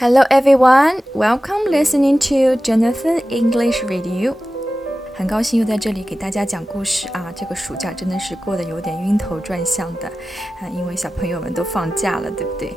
Hello everyone, welcome listening to Jonathan English Radio。很高兴又在这里给大家讲故事啊！这个暑假真的是过得有点晕头转向的啊，因为小朋友们都放假了，对不对？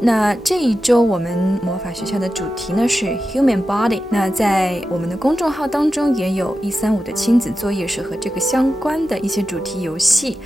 那这一周我们魔法学校的主题呢是 Human Body。那在我们的公众号当中也有一三五的亲子作业是和这个相关的一些主题游戏。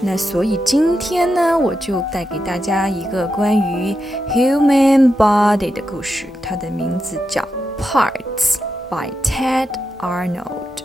那所以今天呢，我就带给大家一个关于 human body 的故事，它的名字叫 Parts by Ted Arnold。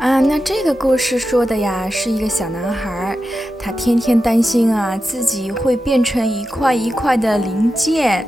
啊，那这个故事说的呀，是一个小男孩，他天天担心啊，自己会变成一块一块的零件，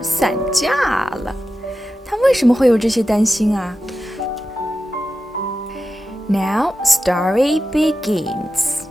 散架了。他为什么会有这些担心啊？Now story begins.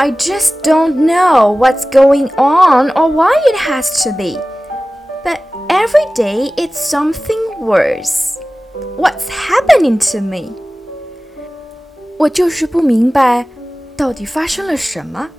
I just don't know what's going on or why it has to be. But every day it's something worse. What's happening to me? 我就是不明白，到底发生了什么，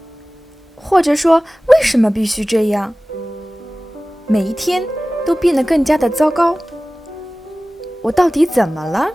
或者说为什么必须这样？每一天都变得更加的糟糕。我到底怎么了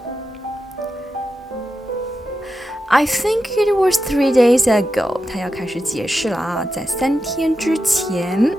？I think it was three days ago. 他要开始解释了啊，在三天之前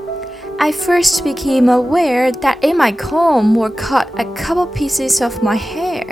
，I first became aware that in my comb were cut a couple pieces of my hair.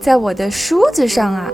在我的梳子上啊，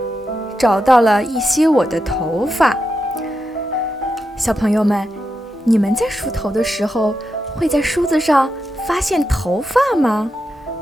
找到了一些我的头发。小朋友们，你们在梳头的时候会在梳子上发现头发吗？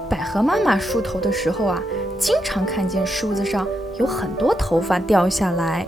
百合妈妈梳头的时候啊，经常看见梳子上。有很多头发掉下来，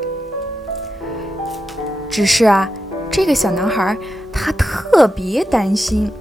只是啊，这个小男孩他特别担心。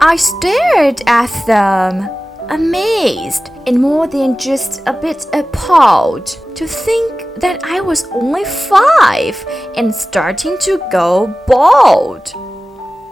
I stared at them, amazed and more than just a bit appalled to think that I was only five and starting to go bald.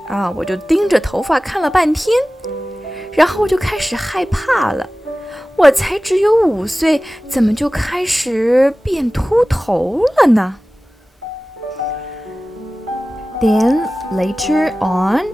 啊，我就盯着头发看了半天， 然后我就开始害怕了。我才只有五岁，怎么就开始变秃头了呢？Then later on,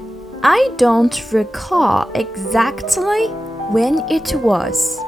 I don't recall exactly when it was.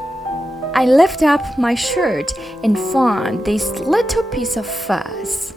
I lift up my shirt and found this little piece of fuzz.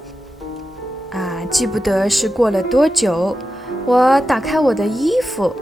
啊，记不得是过了多久，我打开我的衣服，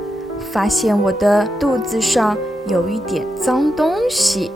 发现我的肚子上。有一点脏东西，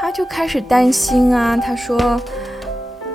他就开始担心啊。他说：“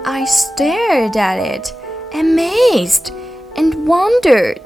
I stared at it, amazed, and wondered,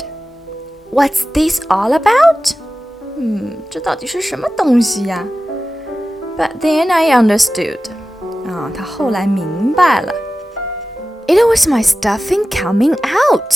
what's this all about？” 嗯，这到底是什么东西呀？But then I understood. 啊，他后来明白了。It was my stuffing coming out.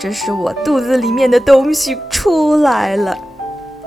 这是我肚子里面的东西出来了。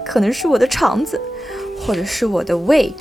可能是我的肠子，或者是我的胃，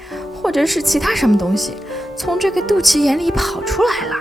或者是其他什么东西从这个肚脐眼里跑出来了。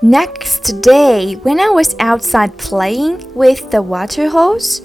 Next day, when I was outside playing with the water hose,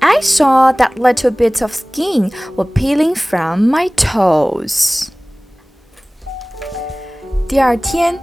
I saw that little bits of skin were peeling from my toes. 第二天，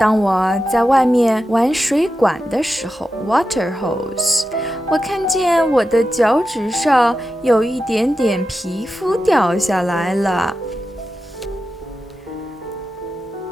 当我在外面玩水管的时候，water hose。我看见我的脚趾上有一点点皮肤掉下来了。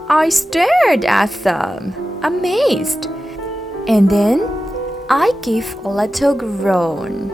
I stared at them, amazed, and then I gave a little groan.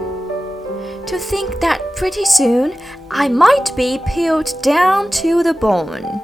To think that pretty soon I might be peeled down to the bone.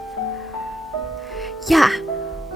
呀，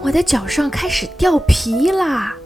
我的脚上开始掉皮啦！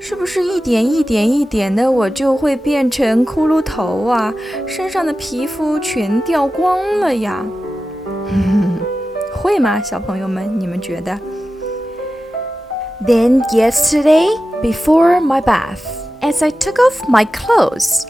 是不是一点一点一点的，我就会变成骷髅头啊？身上的皮肤全掉光了呀？会吗，小朋友们？你们觉得？Then yesterday, before my bath, as I took off my clothes,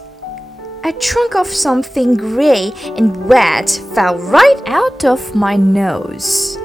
a chunk of something gray and wet fell right out of my nose.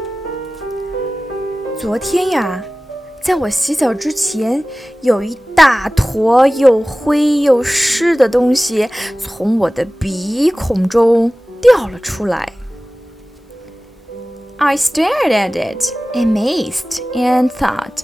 昨天呀。在我洗澡之前，有一大坨又灰又湿的东西从我的鼻孔中掉了出来。 I stared at it, amazed, and thought,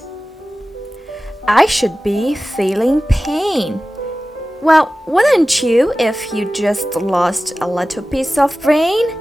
I should be feeling pain. Well, wouldn't you if you just lost a little piece of brain?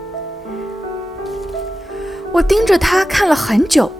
我盯着他看了很久，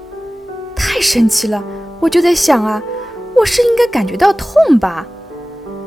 太神奇了！我就在想啊，我是应该感觉到痛吧？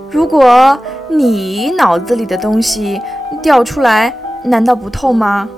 如果你脑子里的东西掉出来，难道不痛吗？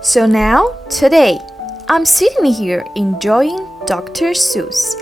So now, today, I'm sitting here enjoying Dr. Seuss,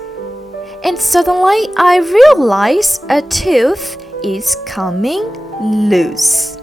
and suddenly I realize a tooth is coming loose.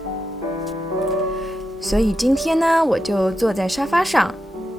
所以今天呢，我就坐在沙发上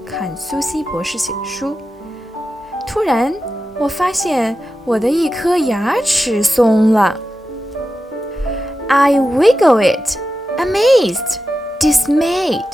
看苏西博士写的书。突然，我发现我的一颗牙齿松了。I wiggle it, amazed, dismayed,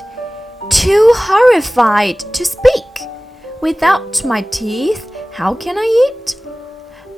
too horrified to speak. Without my teeth, how can I eat?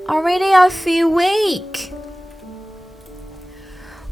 Already I feel weak.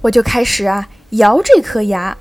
我就开始啊摇这颗牙，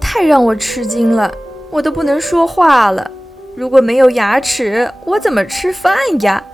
太让我吃惊了，我都不能说话了。如果没有牙齿，我怎么吃饭呀？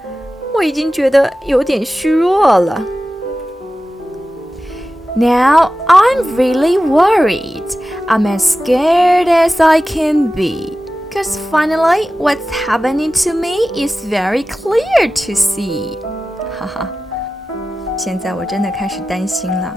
我已经觉得有点虚弱了。Now I'm really worried. I'm as scared as I can be. Because finally, what's happening to me is very clear to see. 哈哈，现在我真的开始担心了。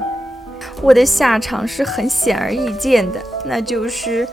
我的下场是很显而易见的，那就是。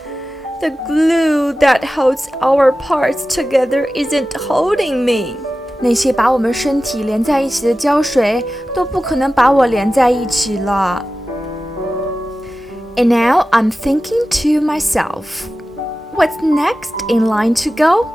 the glue that holds our parts together isn't holding me. 那些把我们身体连在一起的胶水都不可能把我连在一起了。And now I'm thinking to myself, what's next in line to go?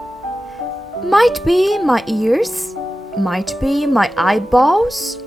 Might be my ears, might be my eyeballs.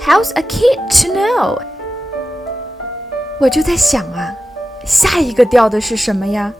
How's a kid to know? 我就在想啊。 下一个掉的是什么呀？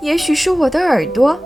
也许是我的耳朵，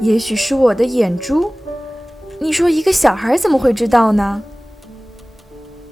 也许是我的眼珠。你说一个小孩怎么会知道呢？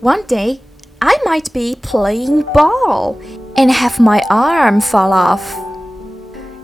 One day I might be playing ball and have my arm fall off。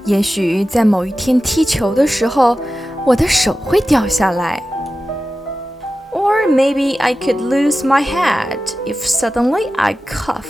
也许在某一天踢球的时候，我的手会掉下来。Or maybe I could lose my head if suddenly I cough。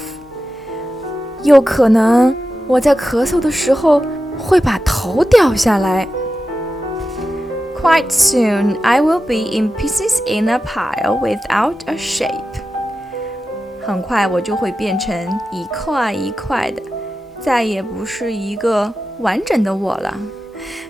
有可能。 我在咳嗽的时候会把头掉下来。Quite soon, I will be in pieces in a pile without a shape. 很快我就会变成一块一块的，再也不是一个完整的我了。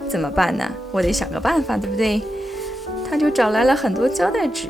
怎么办呢？我得想个办法，对不对？他就找来了很多胶带纸，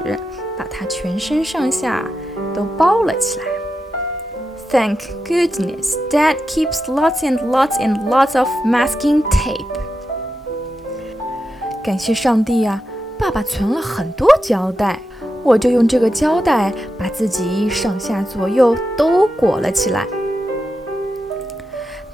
把他全身上下都包了起来。Thank goodness, Dad keeps lots and lots and lots of masking tape. 感谢上帝啊，爸爸存了很多胶带，我就用这个胶带把自己上下左右都裹了起来。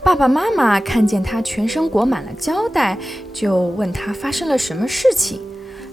爸爸妈妈看见他全身裹满了胶带，就问他发生了什么事情。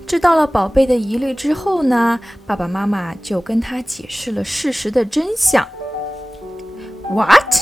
知道了宝贝的疑虑之后呢，爸爸妈妈就跟他解释了事实的真相。What?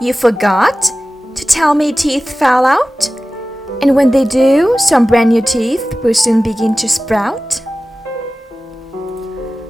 You forgot to tell me teeth fell out? And when they do, some brand new teeth will soon begin to sprout?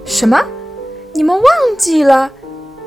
什么？你们忘记了？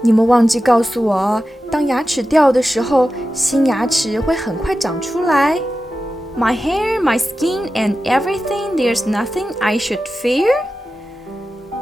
你们忘记告诉我，当牙齿掉的时候，新牙齿会很快长出来。My hair, my skin, and everything, there's nothing I should fear?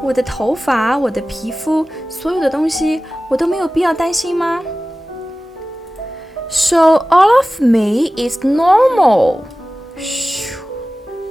我的头发，我的皮肤，所有的东西，我都没有必要担心吗？So all of me is normal。咻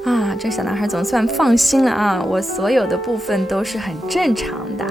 啊，这小男孩总算放心了啊！我所有的部分都是很正常的。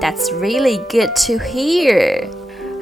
That's really good to hear。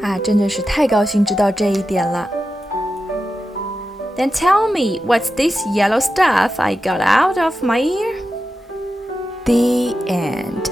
啊，真的是太高兴知道这一点了。Then tell me, what's this yellow stuff I got out of my ear? The end，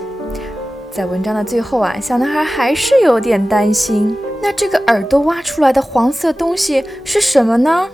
在文章的最后啊，小男孩还是有点担心。那这个耳朵挖出来的黄色东西是什么呢？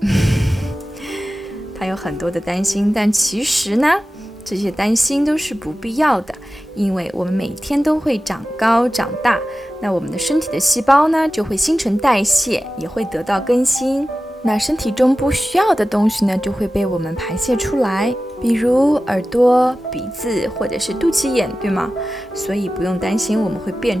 他有很多的担心，但其实呢，这些担心都是不必要的，因为我们每天都会长高长大，那我们的身体的细胞呢就会新陈代谢，也会得到更新。那身体中不需要的东西呢，就会被我们排泄出来，比如耳朵、鼻子或者是肚脐眼，对吗？所以不用担心我们会变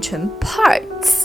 成 parts，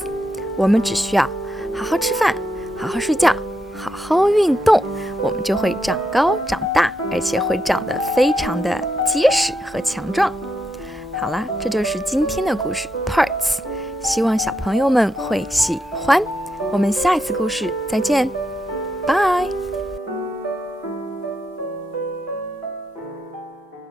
我们只需要好好吃饭，好好睡觉，好好运动，我们就会长高长大，而且会长得非常的结实和强壮。好啦，这就是今天的故事 parts，希望小朋友们会喜欢。我们下一次故事再见。Bye.